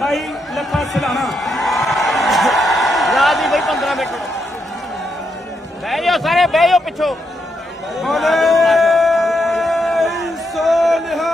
ਬਾਈ ਲੱਖਾ ਸਲਾਣਾ ਰਾਤ ਦੀ ਬਈ 15 ਮਿੰਟ ਬਹਿ ਜਾਓ ਸਾਰੇ ਬਹਿ ਜਾਓ ਪਿੱਛੋਂ ਬੋਲੇ ਸੋਨਿਹਾ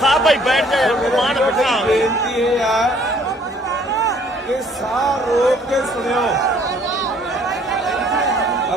ਸਾਹਿਬ ਭਾਈ ਬੈਠ ਜਾ ਯਾਰ ਮਾਨ ਬਿਠਾ ਬੇਨਤੀ ਇਹ ਸਾਹ ਰੋਕ ਕੇ ਸੁਣਿਓ।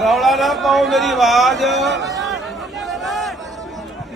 ਰੌਲਾ ਨਾ ਪਾਓ ਮੇਰੀ ਆਵਾਜ਼।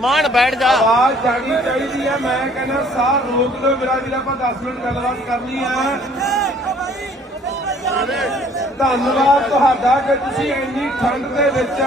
ਮਾਨ ਬੈਠ ਜਾ। ਆਵਾਜ਼ ਜਾਣੀ ਚਾਹੀਦੀ ਆ। ਮੈਂ ਕਹਿੰਦਾ ਸਾਹ ਰੋਕ ਲਓ ਮੇਰਾ ਵੀਰ ਆਪਾਂ 10 ਮਿੰਟ ਗੱਲਬਾਤ ਕਰਨੀ ਆ। ਧੰਨਵਾਦ ਤੁਹਾਡਾ ਕਿ ਤੁਸੀਂ ਇੰਨੀ ਠੰਡ ਦੇ ਵਿੱਚ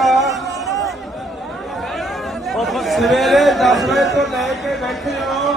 ਸਵੇਰੇ 10 ਵਜੇ ਤੋਂ ਲੈ ਕੇ ਬੈਠੇ ਹੋ।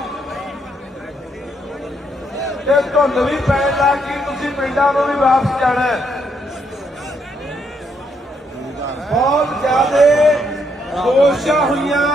ਤੇ ਧੁੰਦ ਵੀ ਪੈਣ ਲੱਗ ਗਈ ਤੁਸੀਂ ਪਿੰਡਾਂ ਨੂੰ ਵੀ ਵਾਪਸ ਜਾਣਾ ਬਹੁਤ ਜ਼ਿਆਦਾ ਦੋਸ਼ਾਂ ਹੋਈਆਂ।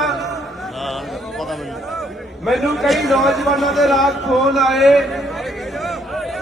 ਮੈਨੂੰ ਕਈ ਨੌਜਵਾਨਾਂ ਦੇ ਰਾਤ ਫੋਨ ਆਏ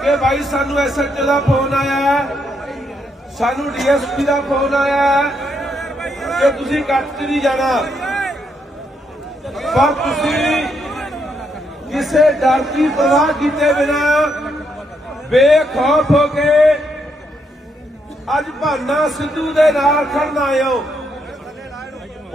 ਕਿ ਭਾਈ ਸਾਨੂੰ ਐਸਐਚਓ ਦਾ ਫੋਨ ਆਇਆ ਹੈ, ਸਾਨੂੰ ਡੀਐਸਪੀ ਦਾ ਫੋਨ ਆਇਆ ਕਿ ਤੁਸੀਂ ਕੱਟ 'ਚ ਨਹੀਂ ਜਾਣਾ। ਪਰ ਤੁਸੀਂ ਕਿਸੇ ਡਰ ਦੀ ਪਰਵਾਹ ਕੀਤੇ ਬਿਨਾਂ ਬੇਖੌਫ ਹੋ ਕੇ ਅੱਜ ਭਾਨਾ ਸਿੱਧੂ ਦੇ ਨਾਲ ਖੜਨਾ ਆਏ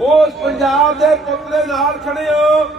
ਉਸ ਪੰਜਾਬ ਦੇ ਪੁੱਤ ਦੇ ਨਾਲ ਖੜੇ ਹੋ।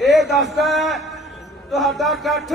ਇਹ ਦੱਸਦਾ ਤੁਹਾਡਾ ਇਕੱਠ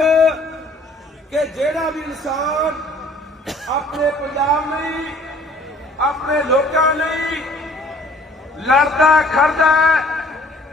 ਕਿ ਜਿਹੜਾ ਵੀ ਇਨਸਾਨ ਆਪਣੇ ਪੰਜਾਬ ਲਈ, ਆਪਣੇ ਲੋਕਾਂ ਲਈ ਲੜਦਾ, ਖੜਦਾ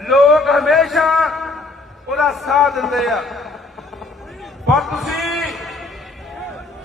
ਲੋਕ ਹਮੇਸ਼ਾ ਉਹਦਾ ਸਾਥ ਦਿੰਦੇ ਆ। ਪਰ ਤੁਸੀਂ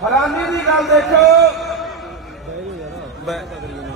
ਹੈਰਾਨੀ ਦੀ ਗੱਲ ਦੇਖੋ।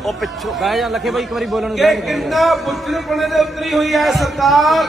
ਉਹ ਪਿੱਛੋਂ ਬਹਿ ਜਾ ਲੱਖੇ ਬਾਈ ਇੱਕ ਵਾਰੀ ਬੋਲਣ ਕਿ ਕਿੰਨਾ ਬੁੱਝਣਪਣੇ ਦੇ ਉਤਰੀ ਹੋਈ ਹੈ ਸਰਕਾਰ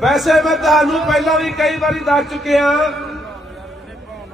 ਵੈਸੇ ਮੈਂ ਤੁਹਾਨੂੰ ਪਹਿਲਾਂ ਵੀ ਕਈ ਵਾਰੀ ਦੱਸ ਚੁੱਕਿਆ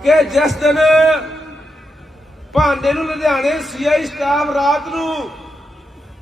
ਕਿ ਜਿਸ ਦਿਨ ਭਾਂਡੇ ਨੂੰ ਲੁਧਿਆਣੇ ਸੀਆਈ ਸਟਾਫ ਰਾਤ ਨੂੰ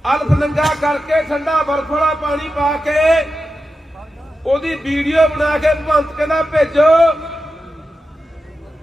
ਅਲਫ ਨੰਗਾ ਕਰਕੇ ਠੰਡਾ ਬਰਫ ਵਾਲਾ ਪਾਣੀ ਪਾ ਕੇ ਉਹਦੀ ਵੀਡੀਓ ਬਣਾ ਕੇ ਭੰਤ ਕਹਿੰਦਾ, ਭੇਜੋ।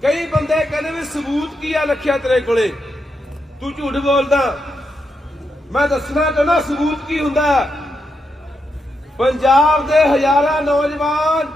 ਕਈ ਬੰਦੇ ਕਹਿੰਦੇ ਵੀ ਸਬੂਤ ਕੀ ਆ ਲਖਿਆ ਤੇਰੇ ਕੋਲੇ? ਤੂੰ ਝੂਠ ਬੋਲਦਾ। ਮੈਂ ਦੱਸਣਾ ਚਾਹੁੰਦਾ, ਸਬੂਤ ਕੀ ਹੁੰਦਾ? ਪੰਜਾਬ ਦੇ ਹਜ਼ਾਰਾਂ ਨੌਜਵਾਨ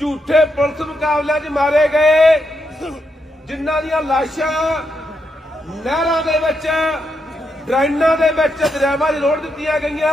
ਝੂਠੇ ਪੁਲਿਸ ਮੁਕਾਬਲਿਆਂ 'ਚ ਮਾਰੇ ਗਏ, ਜਿਨ੍ਹਾਂ ਦੀਆਂ ਲਾਸ਼ਾਂ ਨਹਿਰਾਂ ਦੇ ਵਿੱਚ ਡਰਾਈਨਾਂ ਦੇ ਵਿੱਚ ਦਰਿਆਵਾਂ 'ਚ ਰੋੜ ਦਿੱਤੀਆਂ ਗਈਆਂ।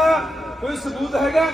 ਕੋਈ ਸਬੂਤ ਹੈਗਾ?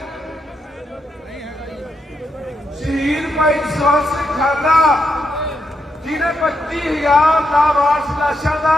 ਸ਼ਹੀਦ ਭਾਈ ਜਸਵੰਤ ਸਿੰਘ ਖਾਲੜਾ ਜਿਹਨੇ 25000 ਲਾਵਾਰਸ ਲਾਸ਼ਾਂ ਦਾ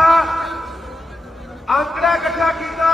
ਅੰਕੜਾ ਇਕੱਠਾ ਕੀਤਾ।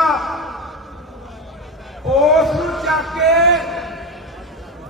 ਉਸ ਨੂੰ ਚੱਕ ਕੇ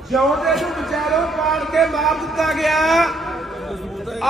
ਜਿਉਂਦੇ ਨੂੰ ਵਿਚਾਰੋਂ ਪਾੜ ਕੇ ਮਾਰ ਦਿੱਤਾ ਗਿਆ।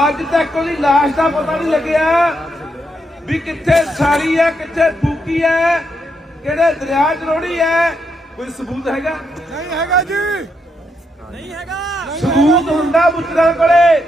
ਅੱਜ ਤੱਕ ਉਹਦੀ ਲਾਸ਼ ਦਾ ਪਤਾ ਨਹੀਂ ਲੱਗਿਆ। ਵੀ ਕਿੱਥੇ ਸਾੜੀ ਹੈ ਕਿੱਥੇ ਫੂਕੀ ਹੈ ਕਿਹੜੇ ਦਰਿਆ 'ਚ ਰੋੜੀ ਹੈ ਕੋਈ ਸਬੂਤ ਹੈਗਾ? ਨਹੀਂ ਹੈਗਾ ਜੀ। ਸਬੂਤ ਹੁੰਦਾ ਮੁੱਤਰਾਂ ਕੋਲੇ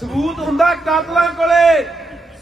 ਸਬੂਤ ਹੁੰਦਾ ਕਾਤਲਾਂ ਕੋਲੇ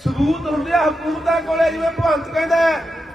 ਸਬੂਤ ਹੁੰਦੇ ਆ ਹਕੂਮਤਾਂ ਕੋਲੇ ਜਿਵੇਂ ਭਵੰਤ ਕਹਿੰਦਾ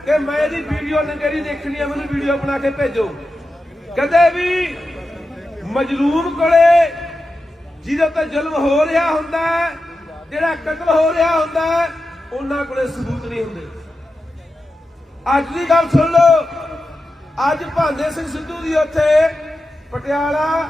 ਕਿ ਮੈਂ ਇਹਦੀ ਵੀਡੀਓ ਨੰਗੇਰੀ ਦੇਖਣੀ ਹੈ ਮੈਨੂੰ ਵੀਡੀਓ ਬਣਾ ਕੇ ਭੇਜੋ। ਕਦੇ ਵੀ ਮਜਲੂਮ ਕੋਲੇ ਜਿਹਦੇ ਉੱਤੇ ਜ਼ੁਲਮ ਹੋ ਰਿਹਾ ਹੁੰਦਾ ਹੈ, ਜਿਹੜਾ ਕਤਲ ਹੋ ਰਿਹਾ ਹੁੰਦਾ ਹੈ, ਉਹਨਾਂ ਕੋਲੇ ਸਬੂਤ ਨਹੀਂ ਹੁੰਦੇ। ਅੱਜ ਦੀ ਗੱਲ ਸੁਣ ਲਓ। ਅੱਜ ਭਾਂਦੇ ਸਿੰਘ ਸਿੱਧੂ ਦੀ ਉੱਥੇ ਪਟਿਆਲਾ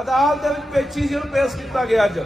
ਅਦਾਲਤ ਦੇ ਵਿੱਚ ਪੇਸ਼ੀ ਸੀ, ਉਹਨੂੰ ਪੇਸ਼ ਕੀਤਾ ਗਿਆ ਅੱਜ।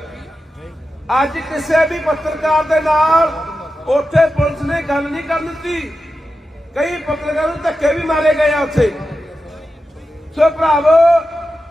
ਅੱਜ ਕਿਸੇ ਵੀ ਪੱਤਰਕਾਰ ਦੇ ਨਾਲ ਉੱਥੇ ਪੁਲਿਸ ਨੇ ਗੱਲ ਨਹੀਂ ਕਰਨ ਦਿੱਤੀ। ਕਈ ਪੱਤਰਕਾਰਾਂ ਨੂੰ ਧੱਕੇ ਵੀ ਮਾਰੇ ਗਏ ਆ ਉੱਥੇ। ਸੋ ਭਰਾਵੋ,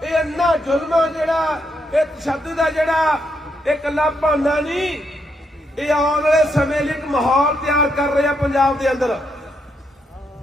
ਇਹ ਇੰਨਾ ਜ਼ੁਲਮ ਜਿਹੜਾ, ਇਹ ਤਸ਼ੱਦਦ ਦਾ ਜਿਹੜਾ, ਇਹ ਕੱਲਾ ਭਾਨਾ ਨਹੀਂ ਇਹ ਆਉਣ ਵਾਲੇ ਸਮੇਂ ਲਈ ਇੱਕ ਮਾਹੌਲ ਤਿਆਰ ਕਰ ਰਿਹਾ ਪੰਜਾਬ ਦੇ ਅੰਦਰ।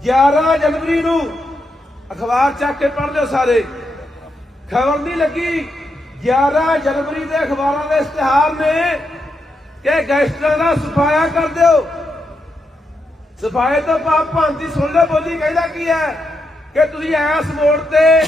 11 ਜਨਵਰੀ ਨੂੰ ਅਖਬਾਰ ਚੱਕ ਕੇ ਪੜ੍ਹ ਲਿਓ ਸਾਰੇ। ਖਬਰ ਨਹੀਂ ਲੱਗੀ। 11 ਜਨਵਰੀ ਦੇ ਅਖਬਾਰਾਂ ਦੇ ਇਸ਼ਤਿਹਾਰ ਨੇ ਕਿ ਗੈਸਟਰਾਂ ਦਾ ਸਫਾਇਆ ਕਰ ਦਿਓ। ਸਫਾਏ ਤੋਂ ਪਾਪ ਭਾਂਤੀ ਸੁਣ ਲਓ, ਬੋਲੀ ਕਹਿੰਦਾ ਕੀ ਹੈ? ਕਿ ਤੁਸੀਂ ਐਸ ਮੋੜ ਤੇ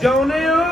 ਜਾਉਨੇ ਹੋ,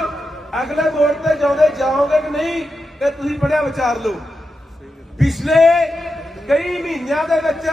ਅਗਲੇ ਮੋੜ ਤੇ ਜਾਉਂਦੇ ਜਾਓਗੇ ਕਿ ਨਹੀਂ? ਤੇ ਤੁਸੀਂ ਪੜਿਆ ਵਿਚਾਰ ਲਓ। ਪਿਛਲੇ ਕਈ ਮਹੀਨਿਆਂ ਦੇ ਵਿੱਚ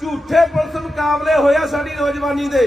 ਝੂਠੇ ਪੁਲਿਸ ਮੁਕਾਬਲੇ ਹੋਇਆ ਸਾਡੀ ਨੌਜਵਾਨੀ ਦੇ।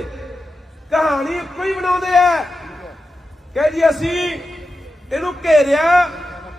ਕਹਾਣੀ ਇੱਕੋ ਹੀ ਬਣਾਉਂਦੇ ਆ ਕਿ ਜੀ ਅਸੀਂ ਇਹਨੂੰ ਘੇਰਿਆ,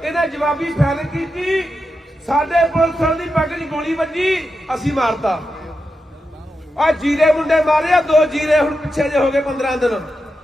ਇਹਨੇ ਜਵਾਬੀ ਫੈਲ ਕੀਤੀ, ਸਾਡੇ ਪੁਲਿਸ ਵਾਲੇ ਦੀ ਪੱਗ 'ਚ ਗੋਲੀ ਵੱਜੀ, ਅਸੀਂ ਮਾਰਤਾ। ਆ ਜੀਰੇ ਮੁੰਡੇ ਮਾਰੇ ਆ, ਦੋ ਜੀਰੇ ਹੁਣ ਪਿੱਛੇ ਜੇ ਹੋ ਗਏ 15 ਦਿਨ।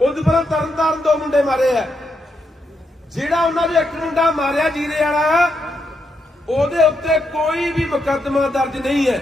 ਉਦੋਂ ਪਹਿਲਾਂ ਤਰਨ ਤਾਰਨ ਦੋ ਮੁੰਡੇ ਮਾਰੇ ਆ। ਜਿਹੜਾ ਉਹਨਾਂ ਦੇ ਇੱਕ ਮੁੰਡਾ ਮਾਰਿਆ ਜੀਰੇ ਵਾਲਾ ਉਹਦੇ ਉੱਤੇ ਕੋਈ ਵੀ ਮੁਕੱਦਮਾ ਦਰਜ ਨਹੀਂ ਹੈ।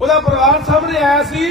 ਉਹਦਾ ਪਰਿਵਾਰ ਸਾਹਮਣੇ ਆਇਆ ਸੀ,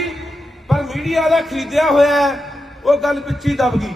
ਪਰ ਮੀਡੀਆ ਦਾ ਖਰੀਦਿਆ ਹੋਇਆ ਉਹ ਗੱਲ ਪਿੱਛੇ ਦਬ ਗਈ।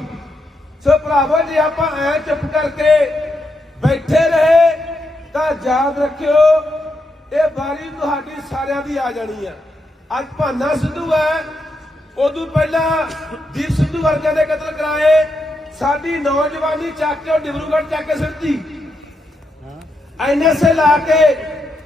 ਸੋ ਭਰਾਵੋ, ਜੇ ਆਪਾਂ ਐ ਚੁੱਪ ਕਰਕੇ ਬੈਠੇ ਰਹੇ, ਤਾਂ ਯਾਦ ਰੱਖਿਓ, ਇਹ ਵਾਰੀ ਤੁਹਾਡੀ ਸਾਰਿਆਂ ਦੀ ਆ ਜਾਣੀ ਆ ਅੱਜ ਭਾਨਾ ਸਿੱਧੂ ਹੈ, ਉਦੋਂ ਪਹਿਲਾਂ ਦੀਪ ਸਿੱਧੂ ਵਰਗਿਆਂ ਦੇ ਕਤਲ ਕਰਾਏ, ਸਾਡੀ ਨੌਜਵਾਨੀ ਚੱਕ ਕੇ ਉਹ ਡਿਬਰੂਗੜ੍ਹ ਚੱਕ ਕੇ ਸਿੱਧੀ। ਐਨਐਸਏ ਲਾ ਕੇ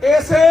ਇਸੇ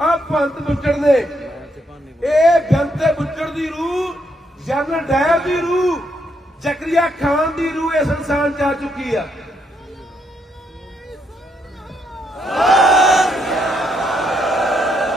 ਆ ਪੰਤ ਬੁੱਚੜ ਨੇ ਇਹ ਜਨਤੇ ਬੁੱਚੜ ਦੀ ਰੂਹ, ਜਨਰਲ ਡਾਇਰ ਦੀ ਰੂਹ, ਜ਼ਕਰੀਆ ਖਾਨ ਦੀ ਰੂਹ ਇਸ ਇਨਸਾਨ ਚ ਆ ਚੁੱਕੀ ਆ।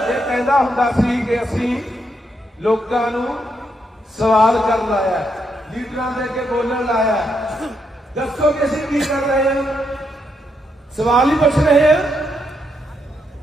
ਇਹ ਕਹਿੰਦਾ ਹੁੰਦਾ ਸੀ ਕਿ ਅਸੀਂ ਲੋਕਾਂ ਨੂੰ ਸਵਾਲ ਕਰਨ ਲਾਇਆ ਲੀਡਰਾਂ ਦੇ ਅੱਗੇ ਬੋਲਣ ਲਾਇਆ ਦੱਸੋ ਕਿ ਅਸੀਂ ਕੀ ਕਰ ਰਹੇ ਹਾਂ? ਸਵਾਲ ਹੀ ਪੁੱਛ ਰਹੇ ਹਾਂ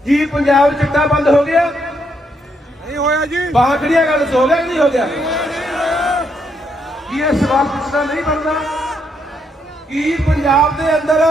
ਕੀ ਪੰਜਾਬ ਚਿੱਟਾ ਬੰਦ ਹੋ ਗਿਆ। ਨਹੀਂ ਹੋਇਆ ਜੀ। ਬਾਕੜੀਆਂ ਗੱਲ ਹੋ ਗਿਆ ਨਹੀਂ ਹੋ ਗਿਆ ਕੀ ਇਹ ਸਵਾਲ ਪੁੱਛਣਾ ਨਹੀਂ ਬਣਦਾ? ਕੀ ਪੰਜਾਬ ਦੇ ਅੰਦਰ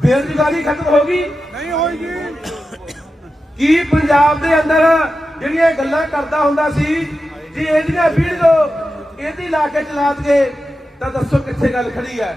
ਬੇਰੁਜ਼ਗਾਰੀ ਖਤਮ ਹੋ ਗਈ? ਨਹੀਂ ਹੋਈ ਜੀ। ਕੀ ਪੰਜਾਬ ਦੇ ਅੰਦਰ ਜਿਹੜੀਆਂ ਗੱਲਾਂ ਕਰਦਾ ਹੁੰਦਾ ਸੀ ਜੀ ਇਹਦੀਆਂ ਵੀਡੀਓ ਇਹਦੀ ਲਾ ਕੇ ਚਲਾ ਦਗੇ ਤਾਂ ਦੱਸੋ ਕਿੱਥੇ ਗੱਲ ਖੜੀ ਹੈ?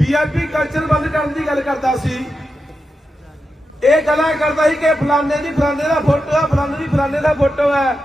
ਵੀਆਈਪੀ ਕਲਚਰ ਬੰਦ ਕਰਨ ਦੀ ਗੱਲ ਕਰਦਾ ਸੀ। ਇਹ ਗੱਲਾਂ ਕਰਦਾ ਸੀ ਕਿ ਫਲਾਣੇ ਦੀ ਫਲਾਣੇ ਦਾ ਫੋਟੋ ਆ, ਫਲਾਣੇ ਦੀ ਫਲਾਣੇ ਦਾ ਫੋਟੋ ਹੈ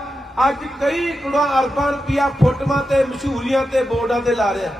ਅੱਜ ਕਈ ਕੁੜਾ ਅਰਬਾਂ ਰੁਪਿਆ ਫੋਟੋਆਂ ਤੇ ਮਸ਼ਹੂਰੀਆਂ ਤੇ ਬੋਰਡਾਂ ਤੇ ਲਾ ਰਿਹਾ।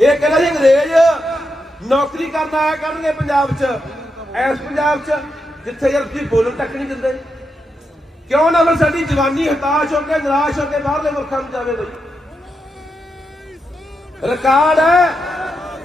ਇਹ ਕਹਿੰਦਾ ਜੀ ਅੰਗਰੇਜ਼ ਨੌਕਰੀ ਕਰਨ ਆਇਆ ਕਰਨਗੇ ਪੰਜਾਬ 'ਚ। ਐਸ ਪੰਜਾਬ 'ਚ ਜਿੱਥੇ ਯਾਰ ਤੁਸੀਂ ਬੋਲਣ ਤੱਕ ਨਹੀਂ ਦਿੰਦੇ। ਕਿਉਂ ਨਾ ਫਿਰ ਸਾਡੀ ਜਵਾਨੀ ਹਤਾਸ਼ ਹੋ ਕੇ ਨਿਰਾਸ਼ ਹੋ ਕੇ ਬਾਹਰਲੇ ਮੁਲਕਾਂ ਨੂੰ ਜਾਵੇ ਬਈ। ਰਿਕਾਰਡ ਹੈ।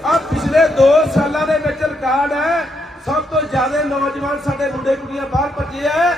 ਆ ਪਿਛਲੇ 2 ਸਾਲਾਂ ਦੇ ਵਿੱਚ ਰਿਕਾਰਡ ਹੈ। ਸਭ ਤੋਂ ਜ਼ਿਆਦਾ ਨੌਜਵਾਨ ਸਾਡੇ ਮੁੰਡੇ ਕੁੜੀਆਂ ਬਾਹਰ ਭੱਜੇ ਆ।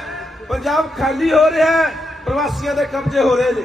ਪੰਜਾਬ ਖਾਲੀ ਹੋ ਰਿਹਾ ਹੈ। ਪ੍ਰਵਾਸੀਆਂ ਦੇ ਕਬਜ਼ੇ ਹੋ ਰਹੇ ਨੇ।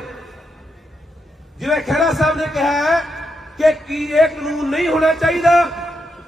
ਜਿਵੇਂ ਖਹਿਰਾ ਸਾਹਿਬ ਨੇ ਕਿਹਾ ਹੈ ਕਿ ਕੀ ਇਹ ਕਾਨੂੰਨ ਨਹੀਂ ਹੋਣਾ ਚਾਹੀਦਾ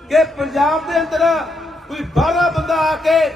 ਕਿ ਪੰਜਾਬ ਦੇ ਅੰਦਰ ਕੋਈ ਬਾਹਰਾ ਬੰਦਾ ਆ ਕੇ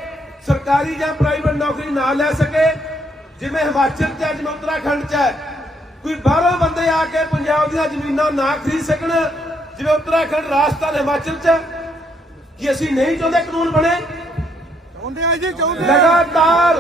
ਸਰਕਾਰੀ ਜਾਂ ਪ੍ਰਾਈਵੇਟ ਨੌਕਰੀ ਨਾ ਲੈ ਸਕੇ। ਜਿਵੇਂ ਹਿਮਾਚਲ ਚ ਹੈ, ਜਿਵੇਂ ਉੱਤਰਾਖੰਡ ਚ ਹੈ। ਕੋਈ ਬਾਹਰੋਂ ਬੰਦੇ ਆ ਕੇ ਪੰਜਾਬ ਦੀਆਂ ਜ਼ਮੀਨਾਂ ਨਾ ਖਰੀਦ ਸਕਣ। ਜਿਵੇਂ ਉੱਤਰਾਖੰਡ ਰਾਜਸਥਾਨ ਹਿਮਾਚਲ ਚ ਹੈ। ਕੀ ਅਸੀਂ ਨਹੀਂ ਚਾਹੁੰਦੇ ਕਾਨੂੰਨ ਬਣੇ। ਚਾਹੁੰਦੇ ਆ ਜੀ ਚਾਹੁੰਦੇ ਲਗਾਤਾਰ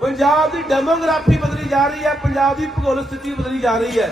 ਪੰਜਾਬ ਦੀ ਡੈਮੋਗ੍ਰਾਫੀ ਬਦਲੀ ਜਾ ਰਹੀ ਹੈ ਪੰਜਾਬ ਦੀ ਭੂਗੋਲਿਕ ਸਥਿਤੀ ਬਦਲੀ ਜਾ ਰਹੀ ਹੈ।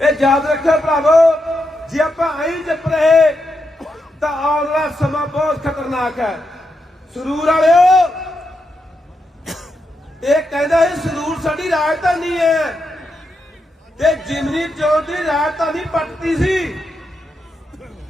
ਇਹ ਯਾਦ ਰੱਖਿਓ ਭਰਾਵੋ ਜੇ ਆਪਾਂ ਐਂ ਚੁੱਪ ਰਹੇ ਤਾਂ ਆਉਣ ਵਾਲਾ ਸਮਾਂ ਬਹੁਤ ਖਤਰਨਾਕ ਹੈ। ਸਰੂਰ ਵਾਲਿਓ ਇਹ ਕਹਿੰਦਾ ਇਹ ਸਰੂਰ ਸਾਡੀ ਰਾਜਧਾਨੀ ਹੈ। ਤੇ ਜਿਮਨੀ ਚੌਂਕ ਦੀ ਰਾਜਧਾਨੀ ਪੱਟਤੀ ਸੀ।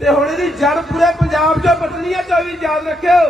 ਤੇ ਹੁਣ ਇਹਦੀ ਜੜ ਪੂਰੇ ਪੰਜਾਬ 'ਚੋਂ ਪੱਟਣੀ ਹੈ 24 ਯਾਦ ਰੱਖਿਓ।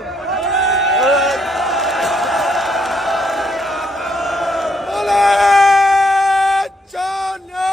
ਬੋਲੇ ਚਾਨੋ।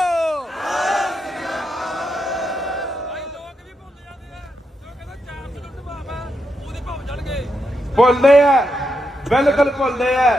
ਭਾਈ ਲੋਕ ਵੀ ਭੁੱਲ ਜਾਂਦੇ ਆ ਜੋ ਕਹਿੰਦਾ 400 ਦਾ ਦਬਾਅ ਆ ਉਹਦੇ ਭੁੱਲ ਜਾਣਗੇ ਭੁੱਲਦੇ ਆ ਬਿਲਕੁਲ ਭੁੱਲਦੇ ਆ।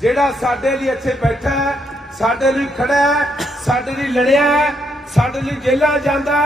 ਜਿਹੜਾ ਸਾਡੇ ਲਈ ਇੱਥੇ ਬੈਠਾ ਹੈ ਸਾਡੇ ਲਈ ਖੜਾ ਹੈ ਸਾਡੇ ਲਈ ਲੜਿਆ ਹੈ ਸਾਡੇ ਲਈ ਜੇਲ੍ਹਾਂ ਜਾਂਦਾ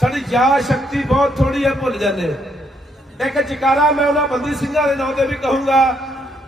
ਸਾਡੀ ਯਾਦ ਸ਼ਕਤੀ ਬਹੁਤ ਥੋੜੀ ਹੈ ਭੁੱਲ ਜਾਂਦੇ। ਇੱਕ ਜਕਾਰਾ ਮੈਂ ਉਹਨਾਂ ਬੰਦੀ ਸਿੰਘਾਂ ਦੇ ਨਾਂ ਤੇ ਵੀ ਕਹੂੰਗਾ,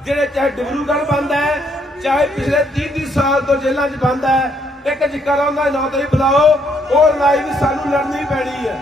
ਜਿਹੜੇ ਚਾਹੇ ਡਿਬਰੂਗੜ੍ਹ ਬੰਦ ਹੈ, ਚਾਹੇ ਪਿਛਲੇ 30 30 ਸਾਲ ਤੋਂ ਜੇਲ੍ਹਾਂ 'ਚ ਬੰਦ ਹੈ, ਇੱਕ ਜਕਾਰਾ ਉਹਨਾਂ ਦੇ ਨਾਂ ਤੇ ਵੀ ਬੁਲਾਓ, ਉਹ ਲੜਾਈ ਵੀ ਸਾਨੂੰ ਲੜਨੀ ਪੈਣੀ ਹੈ।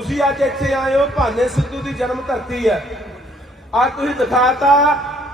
ਤੁਸੀਂ ਅੱਜ ਇੱਥੇ ਆਏ ਹੋ, ਭਾਨੇ ਸਿੱਧੂ ਦੀ ਜਨਮ ਧਰਤੀ ਹੈ। ਅੱਜ ਤੁਸੀਂ ਦਿਖਾਤਾ,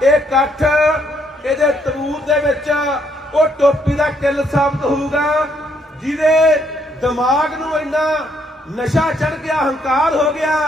ਇਹ ਇਕੱਠ ਇਹਦੇ ਤਬੂਤ ਦੇ ਵਿੱਚ ਉਹ ਟੋਪੀ ਦਾ ਕਿੱਲ ਸਾਬਤ ਹੋਊਗਾ, ਜਿਹਦੇ ਦਿਮਾਗ ਨੂੰ ਇੰਨਾ ਨਸ਼ਾ ਚੜ ਗਿਆ, ਹੰਕਾਰ ਹੋ ਗਿਆ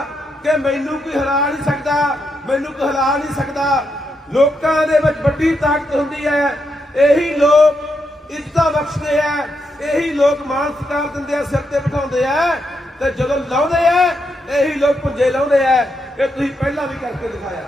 ਕਿ ਮੈਨੂੰ ਕੋਈ ਹਰਾ ਨਹੀਂ ਸਕਦਾ, ਮੈਨੂੰ ਕੋਈ ਹਰਾ ਨਹੀਂ ਸਕਦਾ। ਲੋਕਾਂ ਦੇ ਵਿੱਚ ਵੱਡੀ ਤਾਕਤ ਹੁੰਦੀ ਹੈ। ਇਹੀ ਲੋਕ ਇੱਜ਼ਤਾਂ ਬਖਸ਼ਦੇ ਆ ਇਹੀ ਲੋਕ ਮਾਣ ਸਤਿਕਾਰ ਦਿੰਦੇ ਆ, ਸਿਰ ਤੇ ਬਿਠਾਉਂਦੇ ਆ। ਤੇ ਜਦੋਂ ਲਾਉਂਦੇ ਆ ਇਹੀ ਲੋਕ ਪੁੰਜੇ ਲਾਉਂਦੇ ਆ ਇਹ ਤੁਸੀਂ ਪਹਿਲਾਂ ਵੀ ਕਰਕੇ ਦਿਖਾਇਆ।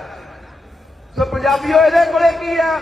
ਸੋ ਪੰਜਾਬੀਓ ਇਹਦੇ ਕੋਲੇ ਕੀ ਆ?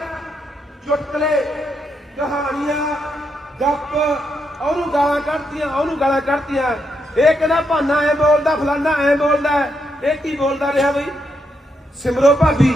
ਚੁਟਕਲੇ ਕਹਾਣੀਆਂ ਗੱਪ ਉਹਨੂੰ ਗਾਲਾਂ ਕੱਢਤੀਆਂ ਉਹਨੂੰ ਗਾਲਾਂ ਕੱਢਤੀਆਂ। ਇਹ ਕਹਿੰਦਾ ਭਾਨਾ ਐ ਬੋਲਦਾ ਫਲਾਨਾ ਐ ਬੋਲਦਾ। ਇਹ ਕੀ ਬੋਲਦਾ ਰਿਹਾ ਬਈ? ਸਿਮਰੋ ਭਾਬੀ।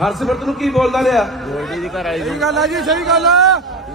ਹਰਸਿਮਰਤ ਨੂੰ ਕੀ ਬੋਲਦਾ ਰਿਹਾ? ਸਹੀ ਗੱਲ ਹੈ ਜੀ ਸਹੀ ਗੱਲ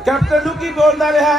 ਕੈਪਟਨ ਨੂੰ ਕੀ ਬੋਲਦਾ ਰਿਹਾ?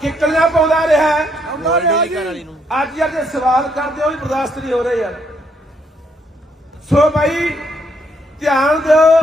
ਕਿੱਕਲੀਆਂ ਪਾਉਂਦਾ ਰਿਹਾ। ਆਉਂਦਾ ਰਿਹਾ ਜੀ। ਅੱਜ ਸਵਾਲ ਕਰਦੇ ਹੋ ਵੀ ਬਰਦਾਸ਼ਤ ਨਹੀਂ ਹੋ ਰਹੇ ਯਾਰ। ਸੋ ਭਾਈ ਧਿਆਨ ਦਿਓ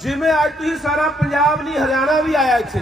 ਜਿਵੇਂ ਅੱਜ ਤੁਸੀਂ ਸਾਰਾ ਪੰਜਾਬ ਨਹੀਂ ਹਰਿਆਣਾ ਵੀ ਆਇਆ ਇੱਥੇ।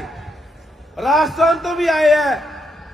ਰਾਜਸਥਾਨ ਤੋਂ ਵੀ ਆਏ ਆ।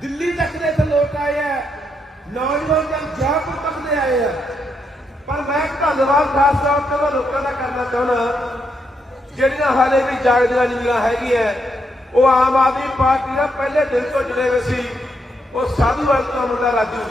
ਦਿੱਲੀ ਤੱਕ ਦੇ ਇੱਥੇ ਲੋਕ ਆਏ ਆ। ਨੌਜਵਾਨ ਜਨ ਜੈਪੁਰ ਤੱਕ ਦੇ ਆਏ ਆ। ਪਰ ਮੈਂ ਧੰਨਵਾਦ ਖਾਸ ਤੌਰ ਤੇ ਲੋਕਾਂ ਦਾ ਕਰਨਾ ਚਾਹੁੰਦਾ ਜਿਹੜੀਆਂ ਹਾਲੇ ਵੀ ਜਾਗਦੀਆਂ ਨੀਆਂ ਹੈਗੀਆਂ। ਉਹ ਆਮ ਆਦਮੀ ਪਾਰਟੀ ਦਾ ਪਹਿਲੇ ਦਿਨ ਤੋਂ ਜੁੜੇ ਹੋਏ ਸੀ ਉਹ ਸਾਧੂ ਵਾਲ ਦਾ ਮੁੰਡਾ ਰਾਜੂ।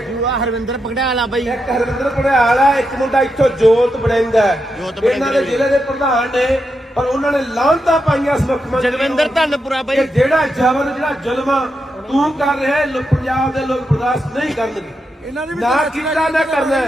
ਜੂਆ ਹਰਵਿੰਦਰ ਪਗੜਾਲਾ ਬਾਈ। ਇੱਕ ਹਰਵਿੰਦਰ ਪੜਿਆਲ ਹੈ ਇੱਕ ਮੁੰਡਾ ਇੱਥੋਂ ਜੋਤ ਬੜਿੰਗ ਇਹਨਾਂ ਦੇ। ਜ਼ਿਲ੍ਹੇ ਦੇ ਪ੍ਰਧਾਨ ਨੇ ਪਰ ਉਹਨਾਂ ਨੇ ਲਾਂਤਾ ਪਾਈਆਂ ਇਸ ਮੁੱਖ ਮੰਤਰੀ ਨੂੰ ਜਗਵਿੰਦਰ ਧੰਨਪੁਰਾ ਬਾਈ। ਜਿਹੜਾ ਜਬਰ ਜਿਹੜਾ ਜ਼ੁਲਮ ਆ ਤੂੰ ਕਰ ਰਿਹਾ ਪੰਜਾਬ ਦੇ ਲੋਕ ਬਰਦਾਸ਼ਤ ਨਹੀਂ ਕਰਨਗੇ ਇਹਨਾਂ ਦੀ ਵੀ ਨਾ ਕੀਤਾ ਨਾ ਕਰਨਾ।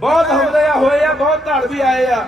ਬਹੁਤ ਹਮਲੇ ਆ ਹੋਏ ਆ ਬਹੁਤ ਧੜ ਵੀ ਆਏ ਆ।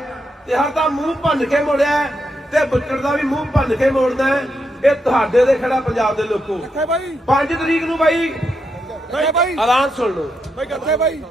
ਤੇ ਹਰ ਤਾਂ ਮੂੰਹ ਭੰਨ ਕੇ ਮੁੜਿਆ ਹੈ, ਤੇ ਬੁੱਚੜ ਦਾ ਵੀ ਮੂੰਹ ਭੰਨ ਕੇ ਮੋੜਦਾ ਹੈ। ਇਹ ਤੁਹਾਡੇ ਦੇ ਖੜਾ ਪੰਜਾਬ ਦੇ ਲੋਕੋ। ਕਿੱਥੇ ਬਾਈ। 5 ਤਰੀਕ ਨੂੰ ਬਾਈ ਕਿੱਥੇ ਬਾਈ। ਐਲਾਨ ਸੁਣ ਲਓ। ਬਾਈ ਕਿੱਥੇ ਬਾਈ।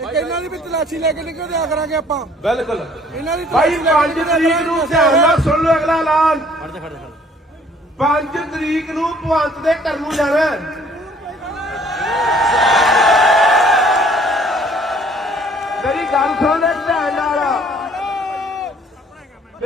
ਇੱਕ ਇਹਨਾਂ ਦੀ ਵੀ ਤਲਾਸ਼ੀ ਲੈ ਕੇ ਨਿਕਲ ਦਿਆ ਕਰਾਂਗੇ ਆਪਾਂ। ਬਿਲਕੁਲ। ਇਹਨਾਂ ਦੀ ਲੈ 5 ਕੇ ਤਰੀਕ ਨੂੰ ਧਿਆਨ ਨਾਲ ਸੁਣ ਲਓ ਅਗਲਾ ਐਲਾਨ। ਖੜਦੇ ਖੜਦੇ ਖੜਦੇ 5 ਤਰੀਕ ਨੂੰ ਭਵੰਤ ਦੇ ਘਰ ਨੂੰ ਜਾਣਾ। ਮੇਰੀ ਗੱਲ ਸੁਣ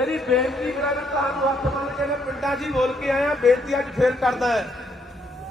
ਮੇਰੀ ਬੇਨਤੀ ਕਰਾਂ ਤੁਹਾਨੂੰ ਹੱਥ ਮੰਨ ਕੇ ਮੈਂ ਪਿੰਡਾਂ 'ਚ ਹੀ ਬੋਲ ਕੇ ਆਇਆ ਬੇਨਤੀ ਅੱਜ ਫੇਰ ਕਰਦਾ ਹੈ।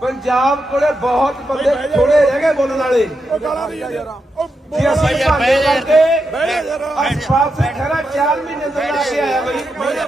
ਪੰਜਾਬ ਕੋਲੇ ਬਹੁਤ ਬੰਦੇ ਥੋੜੇ ਰਹਿ ਗਏ ਬੋਲਣ ਵਾਲੇ। ਉਹ ਗਾਲਾਂ ਦੀ ਯਾਰ। ਉਹ ਬਈ ਯਾਰ, ਭਾਂਡੇ ਬਹਿ ਯਾਰ। ਅਸਪਾਲ ਸਿੰਘ ਖਰਾ 4 ਮਹੀਨੇ ਅੰਦਰ ਲਾ ਕੇ ਆਇਆ ਬਈ।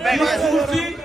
ਕੀ ਕਸੂਰ ਸੀ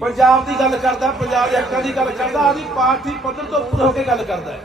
ਪੰਜਾਬ ਦੀ ਗੱਲ ਕਰਦਾ ਪੰਜਾਬ ਦੇ ਹੱਕਾਂ ਦੀ ਗੱਲ ਕਰਦਾ ਆਦੀ ਪਾਰਟੀ ਪੱਧਰ ਤੋਂ ਉੱਪਰ ਹੋ ਕੇ ਗੱਲ ਕਰਦਾ ਹੈ।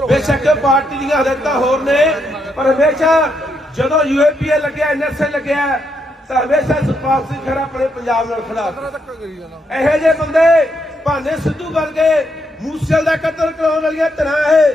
ਹੋ ਬੇਸ਼ੱਕ ਪਾਰਟੀ ਦੀਆਂ ਹਦਾਇਤਾਂ ਹੋਰ ਨੇ ਪਰ ਹਮੇਸ਼ਾ ਜਦੋਂ ਯੂਏਪੀਏ ਲੱਗਿਆ ਐਨਐਸਏ ਲੱਗਿਆ ਤਾਂ ਹਮੇਸ਼ਾ ਸੁਖਪਾਲ ਸਿੰਘ ਖਰਾ ਆਪਣੇ ਪੰਜਾਬ ਨਾਲ ਖੜਾ। ਇਹੋ ਜਿਹੇ ਬੰਦੇ ਭਾਨੇ ਸਿੱਧੂ ਵਰਗੇ ਮੂਸਲ ਦਾ ਕਤਲ ਕਰਾਉਣ ਵਾਲੀਆਂ ਧਿਰਾਂ ਇਹ।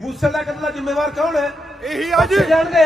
ਮੂਸਲ ਦਾ ਕਤਲ ਦਾ ਜ਼ਿੰਮੇਵਾਰ ਕੌਣ ਹੈ? ਇਹੀ ਆ ਜੀ। ਬੱਚੇ ਜਾਣਗੇ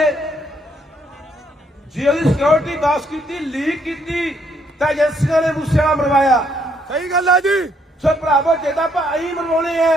ਜੇ ਉਹਦੀ ਸਿਕਿਉਰਿਟੀ ਬਾਸ ਕੀਤੀ ਲੀਕ ਕੀਤੀ ਤਾਂ ਏਜੰਸੀਆਂ ਨੇ ਮੂਸੇ ਵਾਲਾ ਮਰਵਾਇਆ। ਸਹੀ ਗੱਲ ਆ ਜੀ। ਸੋ ਭਰਾਵੋ ਜੇ ਤਾਂ ਆਪਾਂ ਆਈ ਮਰਵਾਉਣੇ ਆ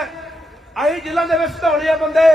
ਆਈ ਜ਼ਿਲ੍ਹਾ ਦੇ ਵਿੱਚ ਧੌਣੇ ਆ ਬੰਦੇ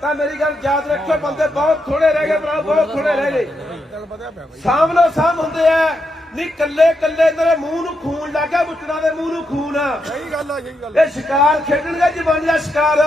ਤਾਂ ਮੇਰੀ ਗੱਲ ਯਾਦ ਰੱਖਿਓ ਬੰਦੇ ਬਹੁਤ ਥੋੜੇ ਰਹਿ ਗਏ ਭਰਾ ਬਹੁਤ ਥੋੜੇ ਰਹਿ ਗਏ। ਸਾਹਮਣੇ ਸਾਹਮ ਹੁੰਦੇ ਆ। ਨਹੀਂ ਕੱਲੇ ਕੱਲੇ ਤੇਰੇ ਮੂੰਹ ਨੂੰ ਖੂਨ ਲੱਗਾ ਬੁੱਚਣਾ ਦੇ ਮੂੰਹ ਨੂੰ ਖੂਨ। ਆ ਸਹੀ ਗੱਲ ਆ ਸਹੀ ਗੱਲ ਆ। ਇਹ ਸ਼ਿਕਾਰ ਖੇਡਣਗੇ ਜਵਾਨੀ ਦਾ ਸ਼ਿਕਾਰ।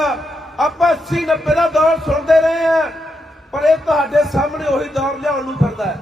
ਆਪਾਂ 80 90 ਦਾ ਦੌਰ ਸੁਣਦੇ ਰਹੇ ਆ ਪਰ ਇਹ ਤੁਹਾਡੇ ਸਾਹਮਣੇ ਉਹੀ ਦੌਰ ਲਿਆਉਣ ਨੂੰ ਫਿਰਦਾ ਹੈ।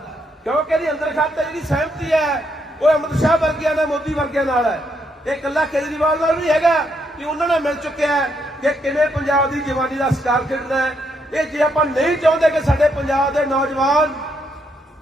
ਕਿਉਂਕਿ ਇਹਦੀ ਅੰਦਰ ਖਾਤੇ ਜਿਹੜੀ ਸਹਿਮਤੀ ਹੈ ਉਹ ਅਮਿਤ ਸ਼ਾਹ ਵਰਗਿਆਂ ਨਾਲ ਮੋਦੀ ਵਰਗਿਆਂ ਨਾਲ ਹੈ। ਇਹ ਇਕੱਲਾ ਕੇਜਰੀਵਾਲ ਨਾਲ ਨਹੀਂ ਹੈਗਾ ਕਿ ਉਹਨਾਂ ਨਾਲ ਮਿਲ ਚੁੱਕਿਆ ਹੈ ਕਿ ਕਿਵੇਂ ਪੰਜਾਬ ਦੀ ਜਵਾਨੀ ਦਾ ਸ਼ਿਕਾਰ ਖੇਡਣਾ ਹੈ। ਇਹ ਜੇ ਆਪਾਂ ਨਹੀਂ ਚਾਹੁੰਦੇ ਕਿ ਸਾਡੇ ਪੰਜਾਬ ਦੇ ਨੌਜਵਾਨ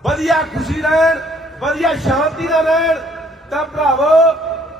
ਵਧੀਆ ਖੁਸ਼ੀ ਰਹਿਣ ਵਧੀਆ ਸ਼ਾਂਤੀ ਨਾਲ ਰਹਿਣ। ਤਾਂ ਭਰਾਵੋ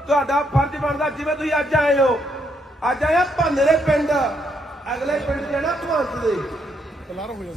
ਤੁਹਾਡਾ ਫਰਜ਼ ਬਣਦਾ ਜਿਵੇਂ ਤੁਸੀਂ ਅੱਜ ਆਏ ਹੋ। ਅੱਜ ਆਇਆ ਭਾਨੇ ਦੇ ਪਿੰਡ। ਅਗਲੇ ਪਿੰਡ ਜਾਣਾ ਭਵੰਤ ਦੇ।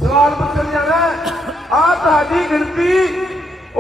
ਸਵਾਲ ਪੁੱਛਣ ਜਾਣਾ ਆ ਤੁਹਾਡੀ ਗਿਣਤੀ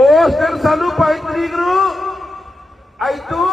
ਉਸ ਦਿਨ ਸਾਨੂੰ 5 ਤਰੀਕ ਨੂੰ ਅੱਜ ਤੋਂ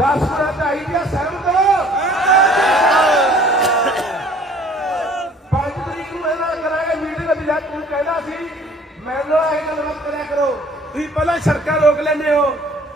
10 ਮਿੰਟ ਚਾਹੀਦੀ ਆ ਸਹਿਮਤ ਪੰਜ ਤਰੀਕ ਨੂੰ ਇਹਨਾਂ ਨਾਲ ਕਰਾਂਗੇ ਮੀਟਿੰਗ ਵੀ ਜਦ ਤੂੰ ਕਹਿੰਦਾ ਸੀ ਮੈਨੂੰ ਇਹ ਗੱਲ ਮਤ ਕਰਿਆ ਕਰੋ ਤੁਸੀਂ ਪਹਿਲਾਂ ਸੜਕਾਂ ਰੋਕ ਲੈਂਦੇ ਹੋ,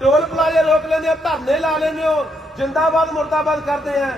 ਟੋਲ ਪਲਾਜ਼ੇ ਰੋਕ ਲੈਂਦੇ ਹੋ, ਧਰਨੇ ਲਾ ਲੈਂਦੇ ਹੋ, ਜਿੰਦਾਬਾਦ, ਮੁਰਦਾਬਾਦ ਕਰਦੇ ਆ।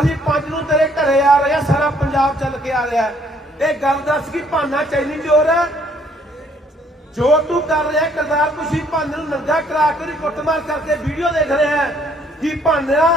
ਅਸੀਂ ਪੰਜ ਨੂੰ ਤੇਰੇ ਘਰੇ ਆ ਰਹੇ ਆ, ਸਾਰਾ ਪੰਜਾਬ ਚੱਲ ਕੇ ਆ ਰਿਹਾ। ਇਹ ਗੱਲ ਦੱਸ ਕਿ ਭਾਨਾ ਚੈਨੀ ਚੋਰ? ਹੈ ਜੋ ਤੂੰ ਕਰ ਰਿਹਾ ਕਰਦਾਰ ਤੁਸੀਂ ਭਾਨੇ ਨੂੰ ਨੰਗਾ ਕਰਾ ਕੇ ਕੁੱਟਮਾਰ ਕਰਕੇ ਵੀਡੀਓ ਦੇਖ ਰਿਹਾ ਹੈ ਕਿ ਭਾਨਿਆ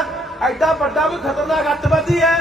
ਐਡਾ ਵੱਡਾ ਕੋਈ ਖਤਰਨਾਕ ਅੱਤਵਾਦੀ ਹੈ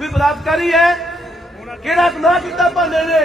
ਵੀ ਬਲਾਤਕਾਰੀ ਹੈ? ਕਿਹੜਾ ਗੁਨਾਹ ਕੀਤਾ ਭਾਨੇ ਨੇ?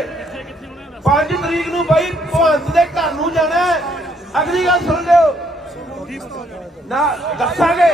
5 ਤਰੀਕ ਨੂੰ ਬਾਈ ਭਵੰਤ ਦੇ ਘਰ ਨੂੰ ਜਾਣਾ ਅਗਲੀ ਗੱਲ ਸੁਣ ਲਿਓ। ਨਾ ਦੱਸਾਂਗੇ।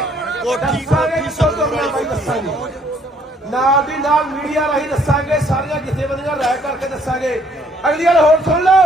ਕੋਠੀ- ਕੋਠੀ ਕਿੱਥੋਂ ਤੁਰਨਾ ਬਾਈ ਦੱਸਾਂਗੇ। ਨਾਲ ਦੀ ਨਾਲ ਮੀਡੀਆ ਰਾਹੀਂ ਦੱਸਾਂਗੇ ਸਾਰੀਆਂ ਜਥੇਬੰਦੀਆਂ ਰਾਇ ਕਰਕੇ ਦੱਸਾਂਗੇ। ਅਗਲੀ ਗੱਲ ਹੋਰ ਸੁਣ ਲਓ।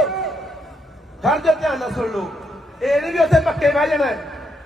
ਹਰ ਜੇ ਧਿਆਨ ਨਾਲ ਸੁਣ ਲਓ। ਇਹ ਨਹੀਂ ਵੀ ਉੱਥੇ ਪੱਕੇ ਬਹਿ ਜਾਣਾ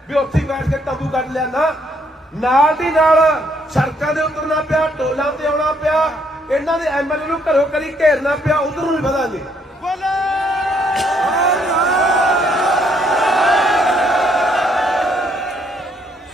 ਵੀ ਉੱਥੇ ਹੀ ਬੈਠ ਕੇ ਤੰਬੂ ਕੱਢ ਲਿਆ ਨਾ। ਨਾਲ ਦੀ ਨਾਲ ਸੜਕਾਂ ਦੇ ਉਤਰਨਾ ਪਿਆ ਟੋਲਾਂ ਤੇ ਆਉਣਾ ਪਿਆ। ਇਹਨਾਂ ਦੇ ਐਮਐਲਏ ਨੂੰ ਘਰੋਂ ਕਰੀ ਘੇਰਨਾ ਪਿਆ ਉਧਰ ਵੀ ਵਧਾਂਗੇ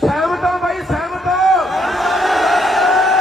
ਸਹਿਮਤ ਹੋ ਬਾਈ ਸਹਿਮਤ ਹੋ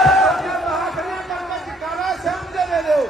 ਸੋਚਿਆ ਬਾਹਰ ਖੜੀਆਂ ਕਰਕੇ ਚਿਕਾਰਾ ਸਹਿਮਤ ਦੇ ਦਿਓ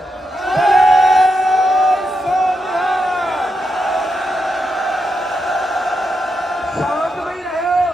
ਸ਼ਾਂਤ ਨਹੀਂ ਰਹੋ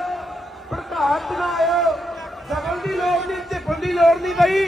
ਪ੍ਰਧਾਨ ਲੋੜ ਨਹੀਂ ਬਈ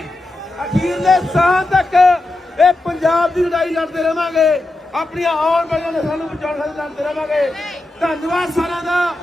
ਅਖੀਰਲੇ ਸਾਹ ਤੱਕ ਇਹ ਪੰਜਾਬ ਦੀ ਲੜਾਈ ਲੜਦੇ ਰਵਾਂਗੇ। ਆਪਣੀਆਂ ਆਉਣ ਵਾਲੀਆਂ ਨਸਲਾਂ ਨੂੰ ਬਚਾਉਣ ਖਾਤਰ ਲੜਦੇ ਰਵਾਂਗੇ। ਧੰਨਵਾਦ ਸਾਰਿਆਂ ਦਾ।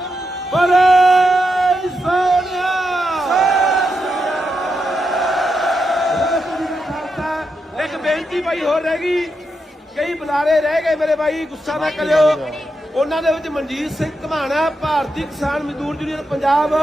ਬੋਲੇ ਸੋਨਿਆ ਇੱਕ ਬੇਨਤੀ ਭਾਈ ਹੋਰ ਰਹਿ ਗਈ। ਕਈ ਬੁਲਾਰੇ ਰਹਿ ਗਏ ਮੇਰੇ ਭਾਈ ਗੁੱਸਾ ਨਾ ਕਰਿਓ। ਉਹਨਾਂ ਦੇ ਵਿੱਚ ਮਨਜੀਤ ਸਿੰਘ ਘਮਾਣਾ ਭਾਰਤੀ ਕਿਸਾਨ ਮਜ਼ਦੂਰ ਯੂਨੀਅਨ ਪੰਜਾਬ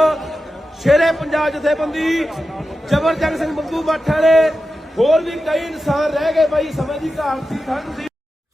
ਸ਼ੇਰੇ ਪੰਜਾਬ ਜਥੇਬੰਦੀ ਜਬਰਜੰਗ ਸਿੰਘ ਬੱਬੂ ਮੱਠ ਵਾਲੇ ਹੋਰ ਵੀ ਕਈ ਇਨਸਾਨ ਰਹਿ ਗਏ ਭਾਈ ਸਮੇਂ ਦੀ ਘਾਟ ਸੀ, ਠੰਡ ਸੀ।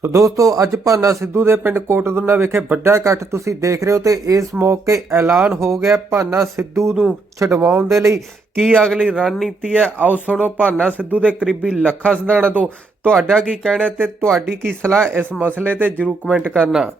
ਸੋ ਦੋਸਤੋ, ਅੱਜ ਭਾਨਾ ਸਿੱਧੂ ਦੇ ਪਿੰਡ ਕੋਟਦੁਨਾ ਵਿਖੇ ਵੱਡਾ ਇਕੱਠ ਤੁਸੀਂ ਦੇਖ ਰਹੇ ਹੋ ਤੇ ਇਸ ਮੌਕੇ ਐਲਾਨ ਹੋ ਗਿਆ ਭਾਨਾ ਸਿੱਧੂ ਨੂੰ ਛਡਵਾਉਣ ਦੇ ਲਈ। ਕੀ ਅਗਲੀ ਰਣਨੀਤੀ ਹੈ? ਆਓ ਸੁਣੋ ਭਾਨਾ ਸਿੱਧੂ ਦੇ ਕਰੀਬੀ ਲੱਖਾ ਸਿਧਾਣਾ ਤੋਂ। ਤੁਹਾਡਾ ਕੀ ਕਹਿਣਾ ਹੈ ਤੇ ਤੁਹਾਡੀ ਕੀ ਸਲਾਹ ਇਸ ਮਸਲੇ ਤੇ? ਜਰੂਰ ਕਮੈਂਟ ਕਰਨਾ।